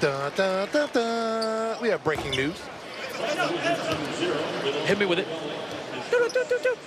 Dun, dun, dun. We have breaking news. Hit me with it.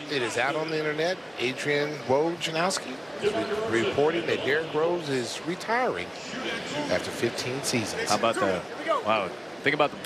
It is out on the internet. Adrian Wojnarowski is reporting that Derrick Rose is retiring after 15 seasons. How about that? Wow. Think about the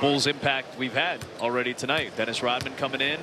Bulls' impact we've had already tonight. Dennis Rodman coming in,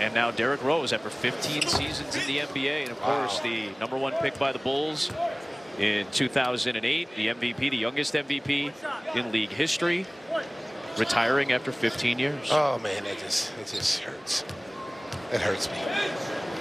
and now Derrick Rose after 15 seasons in the NBA, and of course the number one pick by the Bulls in 2008, the MVP, the youngest MVP in league history, retiring after 15 years. Oh man, that just it just hurts. It hurts me.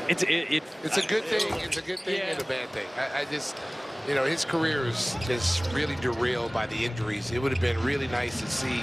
It's it, it It's a good thing. It's a good thing Yeah. and a bad thing. I, I just, you know, his career is just really derailed by the injuries. It would have been really nice to see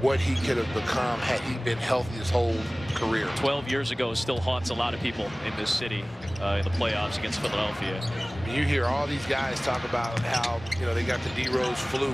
what he could have become had he been healthy his whole career. 12 years ago still haunts a lot of people in this city uh, in the playoffs against Philadelphia. You hear all these guys talk about how you know they got the D Rose flu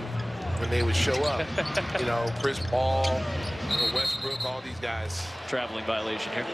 when they would show up. you know, Chris Paul, you know, Westbrook, all these guys. Traveling violation here.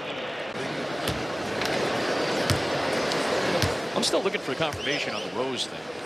I'm still looking for confirmation on the Rose thing.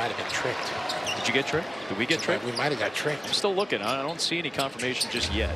Might have been tricked. Did you get tricked? Did we get tricked? We might have got tricked. I'm still looking. I don't see any confirmation just yet.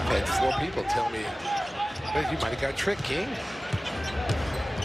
I've had four people tell me you might have got tricked, King.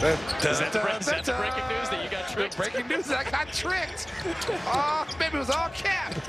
Is that, the, is that the breaking news that you got tricked? Breaking news that I got tricked. Oh, maybe it was all cap.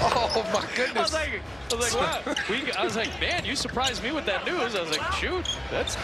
oh my I was goodness. like, I was like, wow. We, I was like, man, you surprised me with that news. I was like, shoot, that's.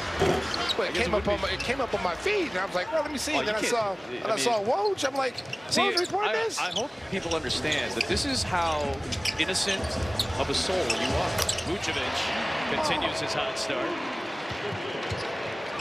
Well, it came it up on my, it came up on my feed, and I was like, well, let me see. Oh, and then I saw, I and I, mean- saw Woj. I'm like, See, reported I, this. I hope people understand that this is how innocent of a soul you are. Vucevic continues his hot start.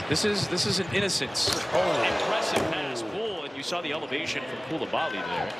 This is this is an innocence. Oh. Impressive pass, Bull, and you saw the elevation from Coulibaly there.